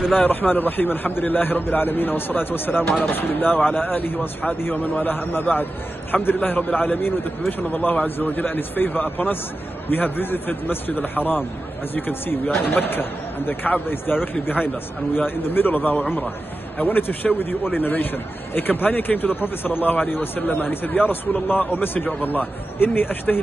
بسم الله الرحمن الرحيم الحمد لله رب العالمين والصلاة والسلام على رسول الله وعلى آله وأصحابه ومن والاه أما بعد الحمد لله رب العالمين with the permission of Allah wa Jalla and His favor upon us we have visited Masjid al-Haram as you can see we are in Mecca and the Kaaba is directly behind us and we are in the middle of our Umrah I wanted to share with you all a narration. A companion came to the Prophet sallallahu alaihi wasallam and he said, Ya Rasulullah, O Messenger of Allah, ashtahi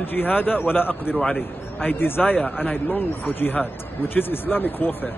al-jihada wa la aqdiru alayh. I desire and I long for jihad, which is Islamic warfare.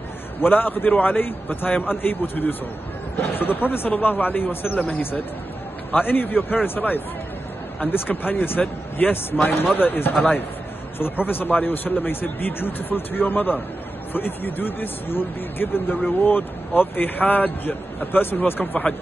La aqdiru alayh, but I am unable to do so. So the Prophet wasallam he said, Are any of your parents alive? And this companion said, Yes, my mother is alive. So the Prophet wasallam he said, Be dutiful to your mother. For if you do this, you will be given the reward of a Hajj, a person who has come for Hajj,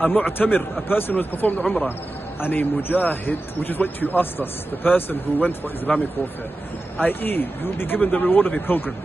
a Mu'tamir, a person who has performed Umrah, and a Mujahid, which is what you asked us, the person who went for Islamic warfare. I.e., you will be given the reward of a pilgrim.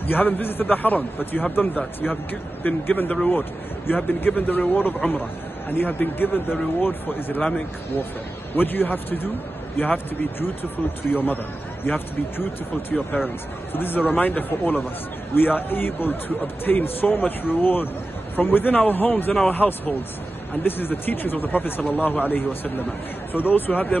You haven't visited the Haram, but you have done that. You have gi- been given the reward. You have been given the reward of Umrah, and you have been given the reward for Islamic warfare. What do you have to do? You have to be dutiful to your mother. You have to be dutiful to your parents. So this is a reminder for all of us. We are able to obtain so much reward from within our homes and our households. And this is the teachings of the Prophet alaihi. So those who have their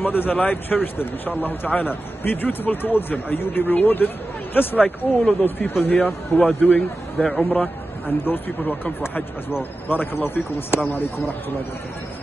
mothers alive, cherish them, inshallah ta'ala. Be dutiful towards them and you'll be rewarded just like all of those people here who are doing their umrah and those people who are come for hajj as well. Barakallahu feekum. Assalamu alaikum wa rahmatullahi wa barakatuh.